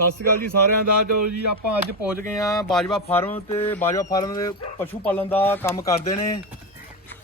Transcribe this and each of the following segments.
ਸਤਿ ਸ਼੍ਰੀ ਅਕਾਲ ਜੀ ਸਾਰਿਆਂ ਦਾ। ਚਲੋ ਜੀ, ਆਪਾਂ ਅੱਜ ਪਹੁੰਚ ਗਏ ਆ ਬਾਜਵਾ ਫਾਰਮ ਤੇ। ਬਾਜਵਾ ਫਾਰਮ ਦੇ ਪਸ਼ੂ ਪਾਲਣ ਦਾ ਕੰਮ ਕਰਦੇ ਨੇ।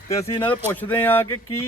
ਤੇ ਅਸੀਂ ਇਹਨਾਂ ਤੋਂ ਪੁੱਛਦੇ ਆ ਕਿ ਕੀ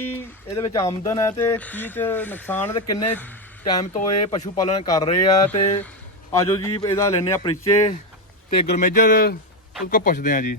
ਇਹਦੇ ਵਿੱਚ ਆਮਦਨ ਹੈ ਤੇ ਕੀ ਚ ਨੁਕਸਾਨ ਹੈ ਤੇ ਕਿੰਨੇ ਟਾਈਮ ਤੋਂ ਇਹ ਪਸ਼ੂ ਪਾਲਣ ਕਰ ਰਹੇ ਆ ਤੇ ਆਜੋ ਜੀ, ਇਹਦਾ ਲੈਨੇ ਆ ਪਰਿਚੇ ਤੇ ਗੁਰਮੇਜਰ ਉਸ ਕੋ ਪੁੱਛਦੇ ਆ ਜੀ।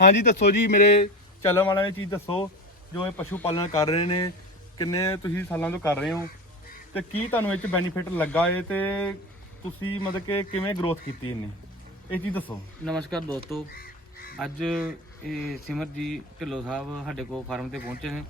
ਹਾਂਜੀ ਦੱਸੋ ਜੀ, ਮੇਰੇ ਚੱਲਣ ਵਾਲਿਆਂ ਦੀ ਚੀਜ਼ ਦੱਸੋ, ਜੋ ਇਹ ਪਸ਼ੂ ਪਾਲਣ ਕਰ ਰਹੇ ਨੇ, ਕਿੰਨੇ ਤੁਸੀਂ ਸਾਲਾਂ ਤੋਂ ਕਰ ਰਹੇ ਹੋ ਤੇ ਕੀ ਤੁਹਾਨੂੰ ਇਹ ਚ ਬੈਨੀਫਿਟ ਲੱਗਾ ਏ ਤੇ ਤੁਸੀਂ ਮਤਲਬ ਕਿ ਕਿਵੇਂ ਗਰੋਥ ਕੀਤੀ ਇਹਨੇ ਇਹ ਚੀਜ਼ ਦੱਸੋ। ਨਮਸਕਾਰ ਦੋਸਤੋ। ਅੱਜ ਇਹ ਸਿਮਰ ਜੀ ਢਿੱਲੋਂ ਸਾਹਿਬ ਸਾਡੇ ਕੋਲ ਫਾਰਮ ਤੇ ਪਹੁੰਚੇ ਨੇ।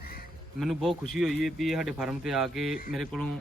ਮੈਨੂੰ ਬਹੁਤ ਖੁਸ਼ੀ ਹੋਈ ਹੈ ਵੀ ਇਹ ਸਾਡੇ ਫਾਰਮ ਤੇ ਆ ਕੇ ਮੇਰੇ ਕੋਲੋਂ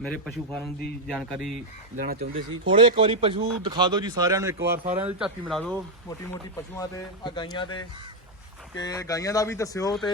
ਮੇਰੇ ਪਸ਼ੂ ਫਾਰਮ ਦੀ ਜਾਣਕਾਰੀ ਲੈਣਾ ਚਾਹੁੰਦੇ ਸੀ। ਥੋੜੇ ਇੱਕ ਵਾਰੀ ਪਸ਼ੂ ਦਿਖਾ ਦਿਓ ਜੀ ਸਾਰਿਆਂ ਨੂੰ ਇੱਕ ਵਾਰ ਸਾਰਿਆਂ ਦੀ ਝਾਤੀ ਮਿਲਾ ਦਿਓ। ਮੋਟੀ ਮੋਟੀ ਪਸ਼ੂਆਂ ਤੇ ਆ ਗਾਈਆਂ ਤੇ ਕਿ ਗਾਈਆਂ ਦਾ ਵੀ ਦੱਸਿਓ ਤੇ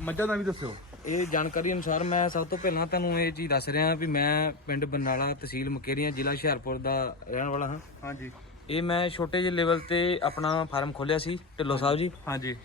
ਮੱਝਾਂ ਦਾ ਵੀ ਦੱਸਿਓ। ਇਹ ਜਾਣਕਾਰੀ ਅਨੁਸਾਰ ਮੈਂ ਸਭ ਤੋਂ ਪਹਿਲਾਂ ਤੁਹਾਨੂੰ ਇਹ ਚੀਜ਼ ਦੱਸ ਰਿਹਾ ਵੀ ਮੈਂ ਪਿੰਡ ਬਰਨਾਲਾ ਤਹਿਸੀਲ ਮੁਕੇਰੀਆਂ ਜ਼ਿਲ੍ਹਾ ਹੁਸ਼ਿਆਰਪੁਰ ਦਾ ਰਹਿਣ ਵਾਲਾ ਹਾਂ। ਹਾਂਜੀ। ਇਹ ਮੈਂ ਛੋਟੇ ਜਿਹੇ ਲੈਵਲ ਤੇ ਆਪਣਾ ਫਾਰਮ ਖੋਲਿਆ ਸੀ ਢਿੱਲੋਂ ਸਾਹਿਬ ਜੀ। ਹਾਂਜੀ।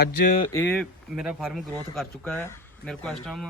ਅੱਜ ਇਹ ਮੇਰਾ ਫਾਰਮ ਗਰੋਥ ਕਰ ਚੁੱਕਾ ਹੈ। ਮੇਰੇ ਕੋਲ ਇਸ ਟਾਈਮ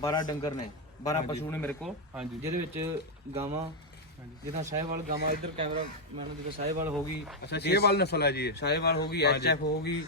12 ਡੰਗਰ ਨੇ 12 ਪਸ਼ੂ ਨੇ ਮੇਰੇ ਕੋਲ ਹਾਂਜੀ। ਜਿਹਦੇ ਵਿੱਚ ਗਾਵਾਂ ਜਿੱਦਾਂ ਸਾਹੇਵਾਲ ਗਾਵਾਂ ਇੱਧਰ ਕੈਮਰਾ ਮੈਨੂੰ ਜਿੱਦਾਂ ਸਾਹੇਵਾਲ ਹੋ ਗਈ ਅੱਛਾ ਛੇ ਵਾਲ ਨਸਲ ਹੈ ਜੀ ਇਹ। ਸਾਹੇਵਾਲ ਹੋ ਗਈ ਐਚਐਫ ਹੋ ਗਈ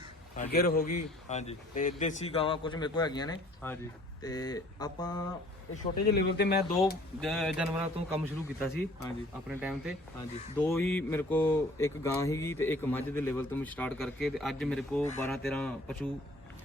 ਗਿਰ ਹੋ ਗਈ। ਹਾਂਜੀ। ਤੇ ਦੇਸੀ ਗਾਵਾਂ ਕੁਝ ਮੇਰੇ ਕੋਲ ਹੈਗੀਆਂ ਨੇ। ਹਾਂਜੀ। ਤੇ ਆਪਾਂ ਇਹ ਛੋਟੇ ਜਿਹੇ ਲੈਵਲ ਤੇ ਮੈਂ ਦੋ ਜ- ਜਾਨਵਰਾਂ ਤੋਂ ਕੰਮ ਸ਼ੁਰੂ ਕੀਤਾ ਸੀ ਹਾਂਜੀ। ਆਪਣੇ ਟਾਈਮ ਤੇ। ਹਾਂਜੀ। ਦੋ ਹੀ ਮੇਰੇ ਕੋ ਇੱਕ ਗਾਂ ਹੈਗੀ ਤੇ ਇੱਕ ਮੱਝ ਦੇ ਲੈਵਲ ਤੋਂ ਮੈਂ ਸਟਾਰਟ ਕਰਕੇ ਤੇ ਅੱਜ ਮੇਰੇ ਕੋ 12 13 ਪਸ਼ੂ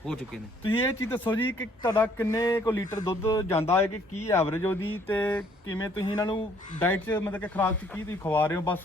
ਹੋ ਚੁੱਕੇ ਨੇ। ਤੁਸੀਂ ਇਹ ਚੀਜ਼ ਦੱਸੋ ਜੀ ਕਿ ਤੁਹਾਡਾ ਕਿੰਨੇ ਕੋ ਲੀਟਰ ਦੁੱਧ ਜਾਂਦਾ ਹੈ ਕਿ ਕੀ ਐਵਰੇਜ ਉਹਦੀ ਤੇ ਕਿਵੇਂ ਤੁਸੀਂ ਇਹਨਾਂ ਨੂੰ ਡਾਈਟ 'ਚ ਮਤਲਬ ਕਿ ਖੁਰਾਕ 'ਚ ਕੀ ਤੁਸੀਂ ਖਵਾ ਰਹੇ ਹੋ? ਬਸ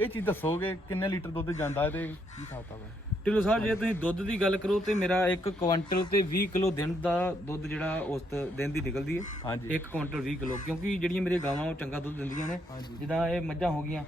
ਇਹ ਚੀਜ਼ ਦੱਸੋਗੇ ਕਿੰਨੇ ਲੀਟਰ ਦੁੱਧ ਜਾਂਦਾ ਹੈ ਤੇ ਕੀ ਹਿਸਾਬ ਕਿਤਾਬ ਹੈ? ਢਿੱਲੋਂ ਸਾਹਿਬ ਜੇ ਤੁਸੀਂ ਦੁੱਧ ਦੀ ਗੱਲ ਕਰੋ ਤੇ ਮੇਰਾ 1 ਕੁਇੰਟਲ ਤੇ 20 ਕਿਲੋ ਦਿਨ ਦਾ ਦੁੱਧ ਜਿਹੜਾ ਉਸ ਦਿਨ ਦੀ ਨਿਕਲਦੀ ਹੈ। ਹਾਂਜੀ। 1 ਕੁਇੰਟਲ 20 ਕਿਲੋ ਕਿਉਂਕਿ ਜਿਹੜੀਆਂ ਮੇਰੀਆਂ ਗਾਵਾਂ ਉਹ ਚੰਗਾ ਦੁੱਧ ਦਿੰਦੀਆਂ ਨੇ। ਜਿੱਦਾਂ ਇਹ ਮੱਝਾਂ ਹੋ ਗਈਆਂ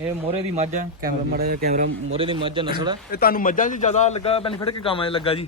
ਇਹ ਮੋਰੇ ਦੀ ਮੱਝ ਹੈ ਕੈਮਰਾ ਮਾੜਾ ਜਿਹਾ ਕੈਮਰਾ ਮੋਰੇ ਦੀ ਮੱਝ ਹੈ ਨਸਲ। ਹੈ ਇਹ ਤੁਹਾਨੂੰ ਮੱਝਾਂ 'ਚ ਜ਼ਿਆਦਾ ਲੱਗਾ ਬੈਨੀਫਿਟ ਕਿ ਗਾਵਾਂ 'ਚ ਲੱਗਾ ਜੀ?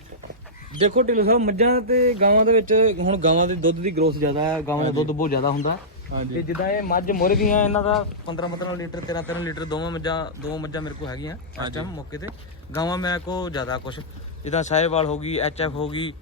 ਦੇਖੋ ਢਿੱਲੋਂ ਸਾਹਿਬ ਮੱਝਾਂ ਤੇ ਗਾਵਾਂ ਦੇ ਵਿੱਚ ਹੁਣ ਗਾਵਾਂ ਦੇ ਦੁੱਧ ਦੀ ਗਰੋਥ ਜ਼ਿਆਦਾ ਹੈ ਗਾਵਾਂ ਦਾ ਦੁੱਧ ਬਹੁਤ ਜ਼ਿਆਦਾ ਹੁੰਦਾ ਤੇ ਜਿੱਦਾਂ ਇਹ ਮੱਝ ਮੋਰੇ ਦੀਆਂ ਇਹਨਾਂ ਦਾ 15 15 ਲੀਟਰ 13 13 ਲੀਟਰ ਦੋਵਾਂ ਮੱਝਾਂ ਦੋ ਮੱਝਾਂ ਮੇਰੇ ਕੋਲ ਹੈਗੀਆਂ ਇਸ ਟਾਈਮ ਮੌਕੇ ਤੇ। ਗਾਵਾਂ ਮੇਰੇ ਕੋਲ ਜ਼ਿਆਦਾ ਕੁਛ। ਜਿੱਦਾਂ ਸਾਹੇਵਾਲ ਹੋ ਗਈ ਐਚਐਫ ਹੋ ਗਈ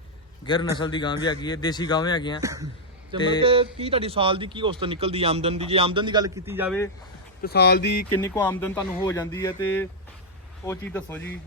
ਗਿਰ ਨਸਲ ਦੀ ਗਾਂ ਵੀ ਹੈਗੀ ਹੈ ਦੇਸੀ ਗਾਵਾਂ ਹੈਗੀਆਂ। ਤੇ ਮਤਲਬ ਕਿ ਕੀ ਤੁਹਾਡੀ ਸਾਲ ਦੀ ਕੀ ਔਸਤ ਨਿਕਲਦੀ ਆਮਦਨ ਦੀ? ਜੇ ਆਮਦਨ ਦੀ ਗੱਲ ਕੀਤੀ ਜਾਵੇ ਤੇ ਸਾਲ ਦੀ ਕਿੰਨੀ ਕੁ ਆਮਦਨ ਤੁਹਾਨੂੰ ਹੋ ਜਾਂਦੀ ਹੈ ਤੇ ਉਹ ਚੀਜ਼ ਦੱਸੋ ਜੀ।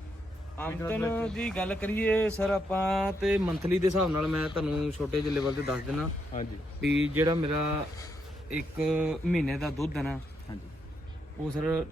ਆਮਦਨ ਦੀ ਗੱਲ ਕਰੀਏ ਸਰ ਆਪਾਂ ਤੇ ਮੰਥਲੀ ਦੇ ਹਿਸਾਬ ਨਾਲ ਮੈਂ ਤੁਹਾਨੂੰ ਛੋਟੇ ਜਿਹੇ ਲੈਵਲ ਤੇ ਦੱਸ ਦੇਣਾ ਹਾਂਜੀ। ਵੀ ਜਿਹੜਾ ਮੇਰਾ ਇੱਕ ਮਹੀਨੇ ਦਾ ਦੁੱਧ ਹੈ ਨਾ? ਹਾਂਜੀ। ਉਹ ਸਰ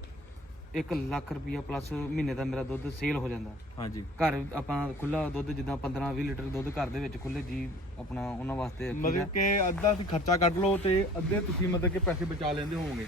1 ਲੱਖ ਰੁਪਈਆ ਪਲੱਸ ਮਹੀਨੇ ਦਾ ਮੇਰਾ ਦੁੱਧ ਸੇਲ ਹੋ ਜਾਂਦਾ। ਹਾਂਜੀ। ਘਰ ਆਪਾਂ ਖੁੱਲਾ ਦੁੱਧ ਜਿੱਦਾਂ 15 20 ਲੀਟਰ ਦੁੱਧ ਘਰ ਦੇ ਵਿੱਚ ਖੁੱਲੇ ਜੀ ਆਪਣਾ ਉਹਨਾਂ ਵਾਸਤੇ ਰੱਖੀਦਾ। ਮਤਲਬ ਕਿ ਅੱਧਾ ਤੁਸੀਂ ਖਰਚਾ ਕੱਢ ਲਓ ਤੇ ਅੱਧੇ ਤੁਸੀਂ ਮਤਲਬ ਕਿ ਪੈਸੇ ਬਚਾ ਲੈਂਦੇ ਹੋਵੋਗੇ।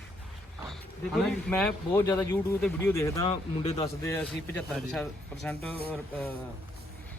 ਦੇਖੋ ਜੀ ਮੈਂ ਬਹੁਤ ਜ਼ਿਆਦਾ YouTube ਤੇ ਵੀਡੀਓ ਦੇਖਦਾ ਮੁੰਡੇ ਦੱਸਦੇ ਆ ਅਸੀਂ 75%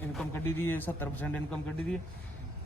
ਇਨਕਮ ਕੱਢੀ ਦੀ ਹੈ 70% ਇਨਕਮ ਕੱਢੀ ਦੀ ਹੈ।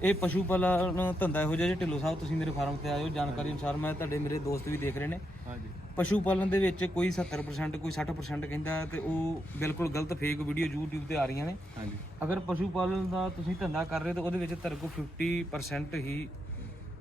ਇਹ ਪਸ਼ੂ ਪਾਲਣ ਧੰਦਾ ਇਹੋ ਜਿਹਾ ਜੇ ਢਿੱਲੋਂ ਸਾਹਿਬ ਤੁਸੀਂ ਮੇਰੇ ਫਾਰਮ ਤੇ ਆਇਓ ਜਾਣਕਾਰੀ ਅਨੁਸਾਰ ਮੈਂ ਤੁਹਾਡੇ ਮੇਰੇ ਦੋਸਤ ਵੀ ਦੇਖ ਰਹੇ ਨੇ। ਹਾਂਜੀ। ਪਸ਼ੂ ਪਾਲਣ ਦੇ ਵਿੱਚ ਕੋਈ 70% ਕੋਈ 60% ਕਹਿੰਦਾ ਤੇ ਉਹ ਬਿਲਕੁਲ ਗਲਤ ਫੇਕ ਵੀਡੀਓ YouTube ਤੇ ਆ ਰਹੀਆਂ ਨੇ। ਹਾਂਜੀ। ਅਗਰ ਪਸ਼ੂ ਪਾਲਣ ਦਾ ਤੁਸੀਂ ਧੰਦਾ ਕਰ ਰਹੇ ਹੋ ਤਾਂ ਉਹਦੇ ਵਿੱਚ ਤੁਹਾਡੇ ਕੋਲ 50% ਹੀ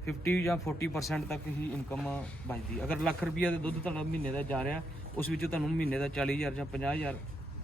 50 ਜਾਂ 40% ਤੱਕ ਹੀ ਇਨਕਮ ਬਚਦੀ ਅਗਰ ਲੱਖ ਰੁਪਈਆ ਦੇ ਦੁੱਧ ਤੁਹਾਡਾ ਮਹੀਨੇ ਦਾ ਜਾ ਰਿਹਾ ਉਸ ਵਿੱਚੋਂ ਤੁਹਾਨੂੰ ਮਹੀਨੇ ਦਾ 40000 ਜਾਂ 50000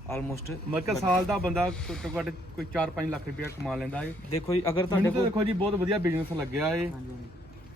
ਆਲਮੋਸਟ ਮਤਲਬ ਸਾਲ ਦਾ ਬੰਦਾ ਘੱਟੋ ਘੱਟ ਕੋਈ 4-5 ਲੱਖ ਰੁਪਇਆ ਕਮਾ ਲੈਂਦਾ ਏ। ਦੇਖੋ ਜੀ ਅਗਰ ਤੁਹਾਡੇ ਕੋਲ ਦੇਖੋ ਜੀ ਬਹੁਤ ਵਧੀਆ ਬਿਜ਼ਨਸ ਲੱਗਿਆ ਏ।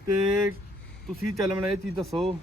ਤੇ ਤੁਸੀਂ ਚੱਲ ਮੈਨੂੰ ਇਹ ਚੀਜ਼ ਦੱਸੋ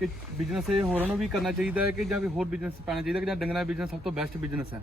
ਕਿ ਬਿਜ਼ਨਸ ਇਹ ਹੋਰਾਂ ਨੂੰ ਵੀ ਕਰਨਾ ਚਾਹੀਦਾ ਹੈ ਕਿ ਜਾਂ ਕੋਈ ਹੋਰ ਬਿਜ਼ਨਸ ਪਾਣਾ ਚਾਹੀਦਾ ਕਿ ਜਾਂ ਡੰਗਰਾਂ ਬਿਜ਼ਨਸ ਸਭ ਤੋਂ ਬੈਸਟ ਬਿਜ਼ਨਸ ਹੈ?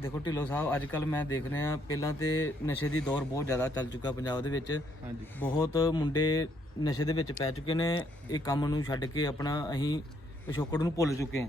ਦੇਖੋ ਢਿੱਲੋਂ ਸਾਹਿਬ ਅੱਜ ਕੱਲ ਮੈਂ ਦੇਖ ਰਿਹਾ ਪਹਿਲਾਂ ਤੇ ਨਸ਼ੇ ਦੀ ਦੌਰ ਬਹੁਤ ਜ਼ਿਆਦਾ ਚੱਲ ਚੁੱਕਾ ਪੰਜਾਬ ਦੇ ਵਿੱਚ। ਹਾਂਜੀ। ਬਹੁਤ ਮੁੰਡੇ ਨਸ਼ੇ ਦੇ ਵਿੱਚ ਪੈ ਚੁੱਕੇ ਨੇ ਇਹ ਕੰਮ ਨੂੰ ਛੱਡ ਕੇ ਆਪਣਾ ਅਸੀਂ ਪਿਛੋਕੜ ਨੂੰ ਭੁੱਲ ਚੁੱਕੇ ਹਾਂ।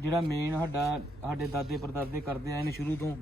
ਜਿਹੜਾ ਮੇਨ ਸਾਡਾ, ਸਾਡੇ ਦਾਦੇ ਪਰਦਾਦੇ ਕਰਦੇ ਆਏ ਨੇ ਸ਼ੁਰੂ ਤੋਂ।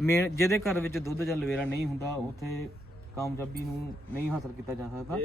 ਮੇਨ ਜਿਹਦੇ ਘਰ ਵਿੱਚ ਦੁੱਧ ਜਾਂ ਲਵੇਰਾ ਨਹੀਂ ਹੁੰਦਾ, ਉੱਥੇ ਕਾਮਯਾਬੀ ਨੂੰ ਨਹੀਂ ਹਾਸਲ ਕੀਤਾ ਜਾ ਸਕਦਾ।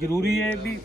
ਜ਼ਰੂਰੀ ਹੈ ਵੀ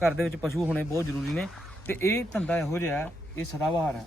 ਘਰ ਦੇ ਵਿੱਚ ਪਸ਼ੂ ਹੋਣੇ ਬਹੁਤ ਜ਼ਰੂਰੀ ਨੇ। ਤੇ ਇਹ ਧੰਦਾ ਇਹੋ ਜਿਹਾ ਇਹ ਸਦਾਬਹਾਰ ਹੈ।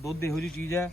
ਦੁੱਧ ਇਹੋ ਜਿਹੀ ਚੀਜ਼ ਹੈ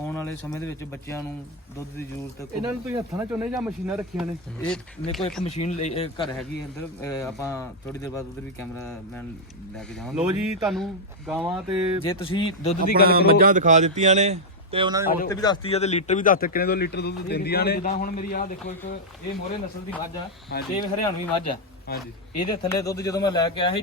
ਆਉਣ ਵਾਲੇ ਸਮੇਂ ਦੇ ਵਿੱਚ ਬੱਚਿਆਂ ਨੂੰ ਦੁੱਧ ਦੀ ਜ਼ਰੂਰਤ ਇਹਨਾਂ ਨੂੰ ਤੁਸੀਂ ਹੱਥਾਂ ਨਾਲ ਚੋਨੇ ਜਾਂ ਮਸ਼ੀਨਾਂ ਰੱਖੀਆਂ ਨੇ? ਇਹ ਮੇਰੇ ਕੋਲ ਇੱਕ ਮਸ਼ੀਨ ਲਈ ਇਹ ਘਰ ਹੈਗੀ ਹੈ ਅੰਦਰ। ਅਹ ਆਪਾਂ ਥੋੜੀ ਦੇਰ ਬਾਅਦ ਉਧਰ ਵੀ ਕੈਮਰਾ ਮੈਨ ਲੈ ਕੇ ਜਾਵਾਂਗੇ। ਲੋ ਜੀ ਤੁਹਾਨੂੰ ਗਾਵਾਂ ਤੇ ਜੇ ਤੁਸੀਂ ਦੁੱਧ ਦੀ ਗੱਲ ਆਪਣਾ ਕਰੋ ਮੱਝਾਂ ਦਿਖਾ ਦਿੱਤੀਆਂ ਨੇ ਤੇ ਉਹਨਾਂ ਨੇ ਉੱਤੇ ਵੀ ਦੱਸਤੀ ਆ ਤੇ ਲੀਟਰ ਵੀ ਦੱਸਤੇ ਕਿੰਨੇ ਦੋ ਲੀਟਰ ਦੁੱਧ ਦਿੰਦੀਆਂ ਨੇ। ਜਿੱਦਾਂ ਹੁਣ ਮੇਰੀ ਆਹ ਦੇਖੋ ਇੱਕ ਇਹ ਮੋਰੇ ਨਸਲ ਦੀ ਮੱਝ ਆ ਤੇ ਇਹ ਹਰਿਆਣਵੀ ਮੱਝ ਆ। ਹਾਂਜੀ। ਇਹਦੇ ਥੱਲੇ ਦੁੱਧ ਜਦੋਂ ਮੈਂ ਲੈ ਕੇ ਆਇਆ ਸੀ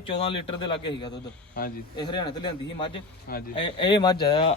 14 ਲੀਟਰ ਦੇ ਲਾਗੇ ਸੀਗਾ ਦੁੱਧ। ਹਾਂਜੀ। ਇਹ ਹਰਿਆਣੇ ਤੋਂ ਲਿਆਂਦੀ ਸੀ ਮੱਝ। ਹਾਂਜੀ। ਇਹ ਇਹ ਮੱਝ ਆ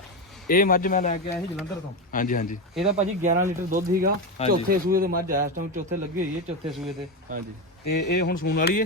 ਇਹ ਮੱਝ ਮੈਂ ਲੈ ਕੇ ਆਇਆ ਸੀ ਜਲੰਧਰ ਤੋਂ। ਹਾਂਜੀ ਹਾਂਜੀ। ਇਹਦਾ ਭਾਜੀ 11 ਲੀਟਰ ਦੁੱਧ ਸੀਗਾ। ਚੌਥੇ ਸੂਏ ਤੇ ਮੱਝ ਆ ਇਸ ਟਾਈਮ ਚੌਥੇ ਲੱਗੀ ਹੋਈ ਹੈ ਚੌਥੇ ਸੂਏ ਤੇ। ਹਾਂਜੀ। ਤੇ ਇਹ ਹੁਣ ਸੂਣ ਵਾਲੀ ਏ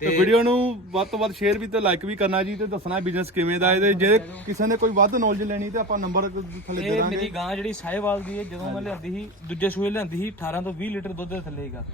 ਤੇ ਵੀਡੀਓ ਨੂੰ ਵੱਧ ਤੋਂ ਵੱਧ ਸ਼ੇਅਰ ਵੀ ਤੇ ਲਾਈਕ ਵੀ ਕਰਨਾ ਜੀ ਤੇ ਦੱਸਣਾ ਬਿਜ਼ਨਸ ਕਿਵੇਂ ਦਾ ਤੇ ਜੇ ਕਿਸੇ ਨੇ ਕੋਈ ਵੱਧ ਨੌਲੇਜ ਲੈਣੀ ਤੇ ਆਪਾਂ ਨੰਬਰ ਥੱਲੇ ਦੇ ਇਹ ਦਾਂਗੇ ਮੇਰੀ ਗਾਂ ਜਿਹੜੀ ਸਾਹੇਵਾਲ ਦੀ ਹੈ ਜਦੋਂ ਮੈਂ ਲਿਆਂਦੀ ਸੀ ਦੂਜੇ ਸੂਏ ਲਿਆਂਦੀ ਸੀ 18 ਤੋਂ 20 ਲੀਟਰ ਦੁੱਧ ਦੇ ਥੱਲੇ ਹੀਗਾ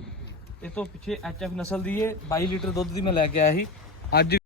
ਇਸ ਤੋਂ ਪਿੱਛੇ ਐਚਐਫ ਨਸਲ ਦੀ ਹੈ 22 ਲੀਟਰ ਦੁੱਧ ਦੀ ਮੈਂ ਲੈ ਕੇ ਆਇਆ ਸੀ। ਅੱਜ